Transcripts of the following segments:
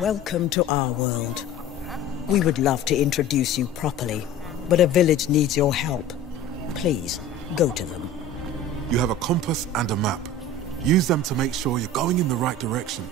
Welcome to our world. We would love to introduce you properly, but a village needs your help. Please, go to them. You have a compass and a map. Use them to make sure you're going in the right direction.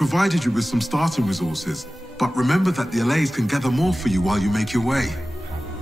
Provided you with some starting resources, but remember that the Allays can gather more for you while you make your way.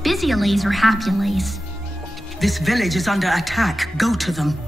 Busy Allays or happy Allays? This village is under attack. Go to them.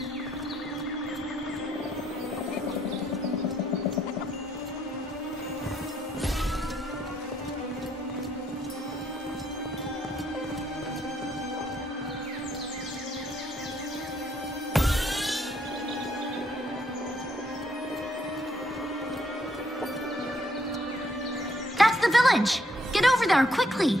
Village. Get over there quickly.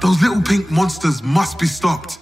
Those little pink monsters must be stopped.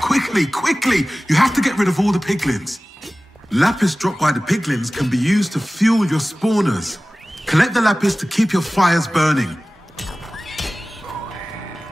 Quickly, quickly! You have to get rid of all the piglins. Lapis dropped by the piglins can be used to fuel your spawners. Collect the lapis to keep your fires burning.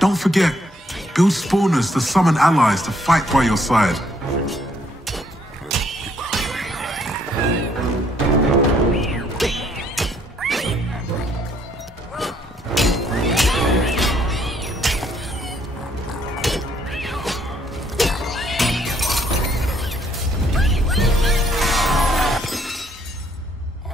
Don't forget, build spawners to summon allies to fight by your side.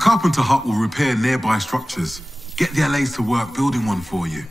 A carpenter hut will repair nearby structures. Get the Allays to work building one for you.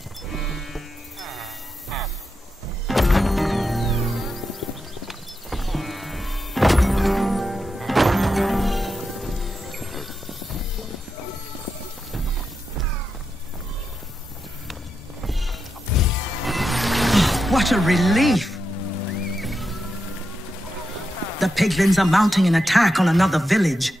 Are mounting an attack on another village.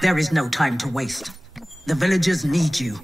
There is no time to waste. The villagers need you.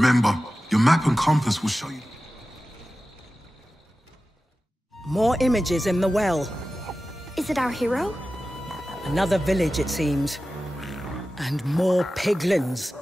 Remember, your map and compass will show you. More images in the well. Is it our hero? Another village, it seems. And more piglins.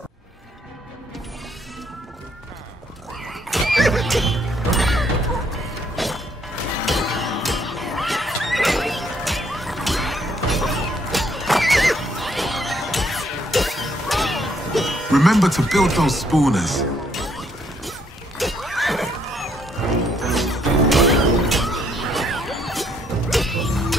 Remember to build those spawners.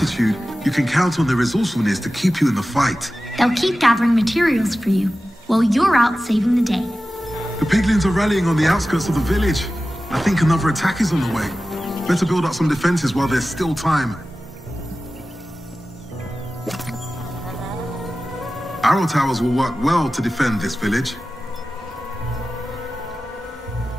As gratitude, you can count on their resourcefulness to keep you in the fight. They'll keep gathering materials for you while you're out saving the day. The piglins are rallying on the outskirts of the village. I think another attack is on the way. Better build up some defenses while there's still time. Arrow towers will work well to defend this village.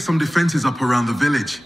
Get some defenses up around the village.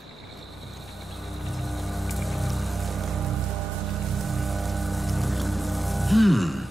Hmm.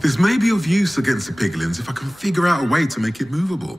This may be of use against the piglins if I can figure out a way to make it movable.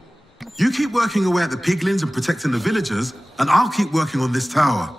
You keep working away at the piglins and protecting the villagers, and I'll keep working on this tower.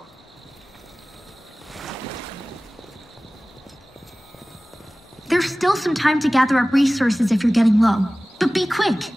There's still some time to gather up resources if you're getting low. But be quick.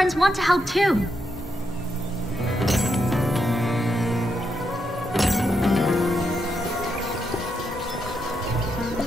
Friends want to help too.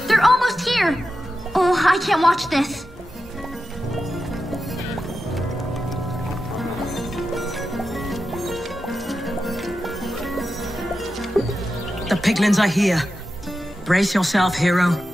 They're almost here. Oh, I can't watch this. The piglins are here. Brace yourself, hero.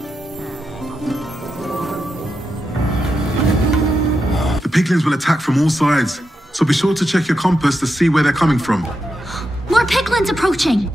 Piglins will attack from all sides, so be sure to check your compass to see where they're coming from. More piglins approaching.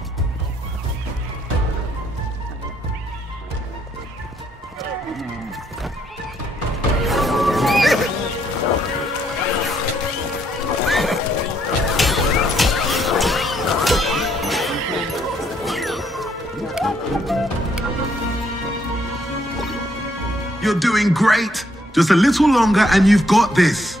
You're doing great. Just a little longer and you've got this.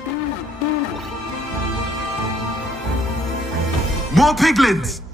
More piglins!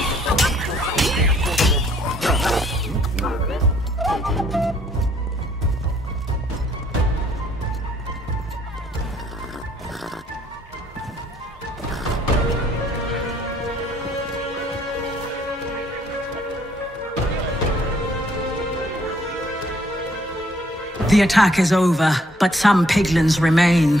The attack is over, but some piglins remain.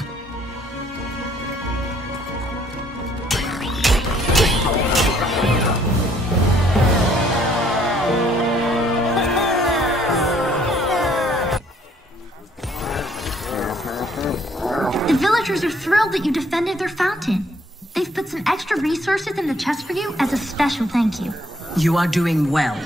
Thank you. You are doing well,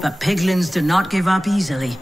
but piglins do not give up easily.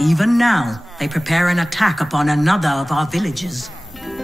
Even now, they prepare an attack upon another of our villages.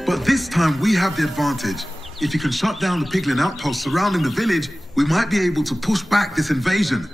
But this time we have the advantage. If you can shut down the piglin outposts surrounding the village, we might be able to push back this invasion.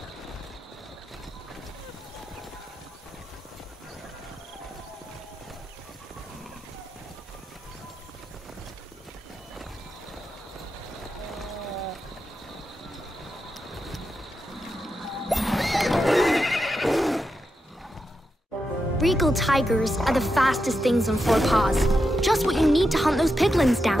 Regal tigers are the fastest things on four paws. Just what you need to hunt those piglins down.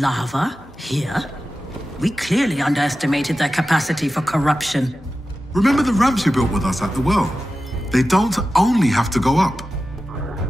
Lava? Here? We clearly underestimated their capacity for corruption. Remember the ramps you built with us at the well? They don't only have to go up.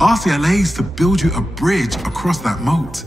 Ask the Allays to build you a bridge across that moat.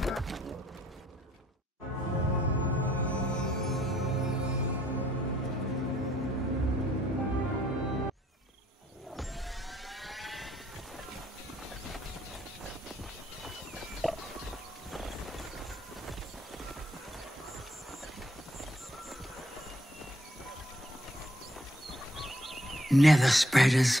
Nether spreaders.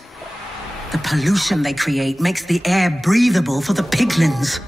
The pollution they create makes the air breathable for the piglins.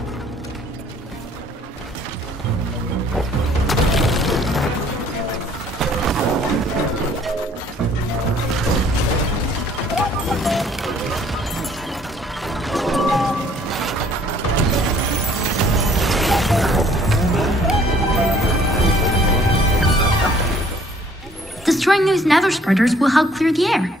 Those spreaders will help clear the air.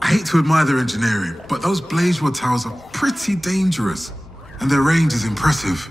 I hate to admire their engineering, but those blaze rod towers are pretty dangerous, and their range is impressive.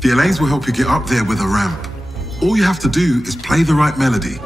The Allays will help you get up there with a ramp. All you have to do is play the right melody.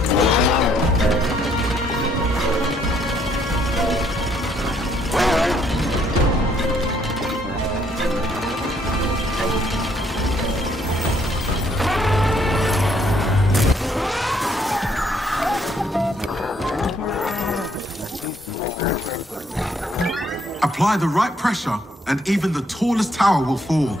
Apply the right pressure, and even the tallest tower will fall.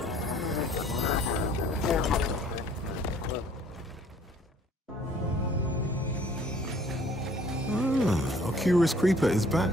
Ah, our curious creeper is back,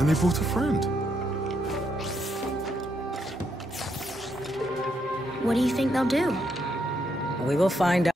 and they brought a friend. What do you think they'll do? We will find out.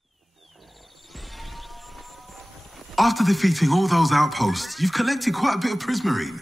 After defeating all those outposts, you've collected quite a bit of prismarine.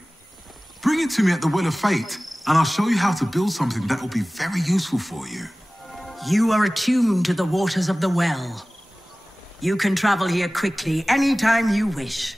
Bring it to me at the Well of Fate, and I'll show you how to build something that will be very useful for you. You are attuned to the waters of the well. You can travel here quickly anytime you wish.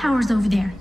Towers over there.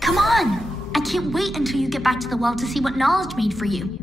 Come on! I can't wait until you get back to the well to see what Knowledge made for you.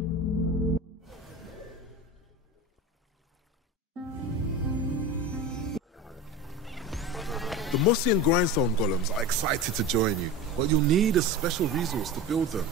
The mossy and Grindstone golems are excited to join you, but you'll need a special resource to build them.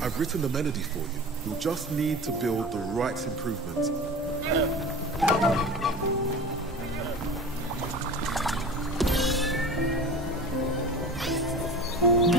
I've written the melody for you. You'll just need to build the right improvement.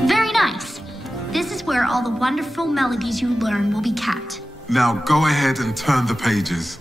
Very nice. This is where all the wonderful melodies you learn will be kept. Now go ahead and turn the pages.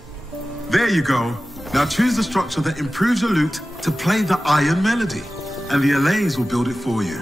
There you go. Now choose the structure that improves your lute to play the iron melody, and the Allays will build it for you.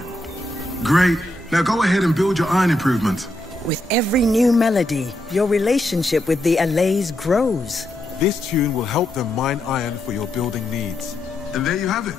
Great. Now go ahead and build your iron improvement. With every new melody, your relationship with the Allays grows. This tune will help them mine iron for your building needs. And there you have it.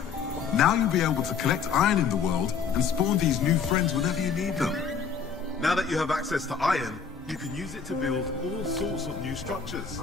Now you'll be able to collect iron in the world and spawn these new friends whenever you need them. Now that you have access to iron, you can use it to build all sorts of new structures.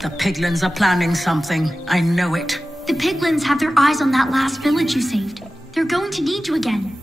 The piglins are planning something. I know it. The piglins have their eyes on that last village you saved. They're going to need you again.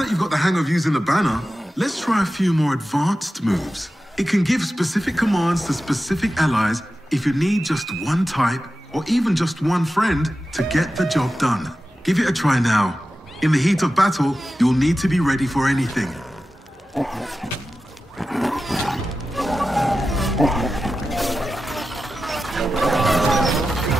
That you've got the hang of using the banner, let's try a few more advanced moves. It can give specific commands to specific allies if you need just one type or even just one friend to get the job done. Give it a try now. In the heat of battle, you'll need to be ready for anything.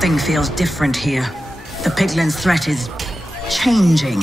Something feels different here. The piglin's threat is changing.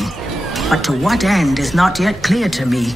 But to what end is not yet clear to me.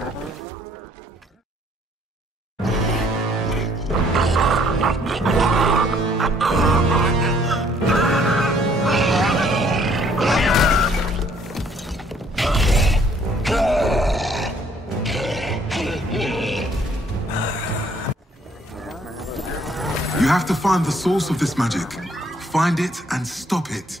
Find the source of this magic. Find it and stop it.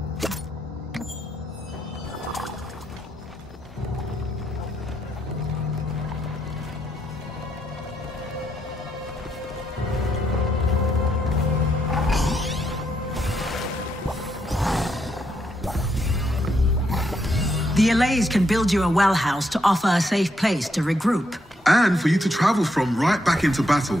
The Allays can build you a well house to offer a safe place to regroup. And for you to travel from right back into battle.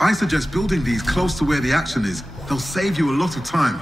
I suggest building these close to where the action is. They'll save you a lot of time.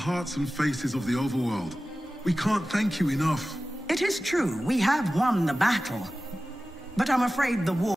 Hearts and faces of the overworld. We can't thank you enough. It is true, we have won the battle. But I'm afraid the war.